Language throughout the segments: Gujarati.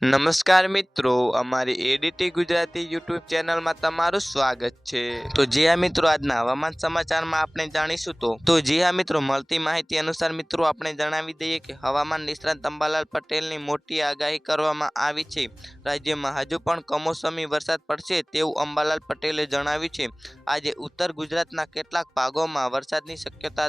નમસ્કાર મિત્રો, અમારી એડીટી ગુજરાતી યુટ્યુબ ચેનલમાં તમારું સ્વાગત છે. તો જે હા મિત્રો આજના હવામાન સમાચારમાં આપણે જાણીશું તો તો જે હા મિત્રો મળતી માહિતી અનુસાર મિત્રો આપણે જણાવી દઈએ કે હવામાન નિષ્ણાત અંબાલાલ પટેલની મોટી આગાહી કરવામાં આવી છે. રાજ્યમાં હજુ પણ કમોસમી વરસાદ પડશે તેવું અંબાલાલ પટેલે જણાવ્યું છે. આજે ઉત્તર ગુજરાતના કેટલાક ભાગોમાં વરસાદની શક્યતા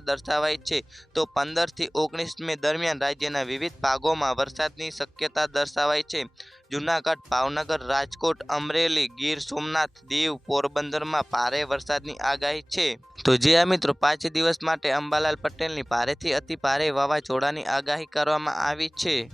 દર્શાવાઈ છે. તો પંદરથી ઓગણીસ મે દરમિયાન રાજ્યના વિવિધ ભાગોમાં વરસાદની શક્યતા દર્શાવાઈ છે. જૂનાગઢ, ભાવનગર, રાજકોટ, અમરેલી, ગીર, સોમનાથ, દીવ, પોરબંદરમાં ભારે વરસાદની આગાહી છે. તો જે આ મિત્રો પાંચ દિવસ માટે અંબાલાલ પટેલની ભારેથી અતિ ભારે વાવાઝોડાની આગાહી કરવામાં આવી છે.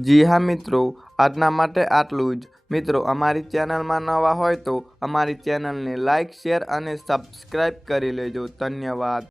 જી હા મિત્રો, આજના માટે આટલું જ. મિત્રો, અમારી ચેનલમાં નવા હોય તો અમારી ચેનલને લાઇક શેર અને સબસ્ક્રાઈબ કરી લેજો. ધન્યવાદ.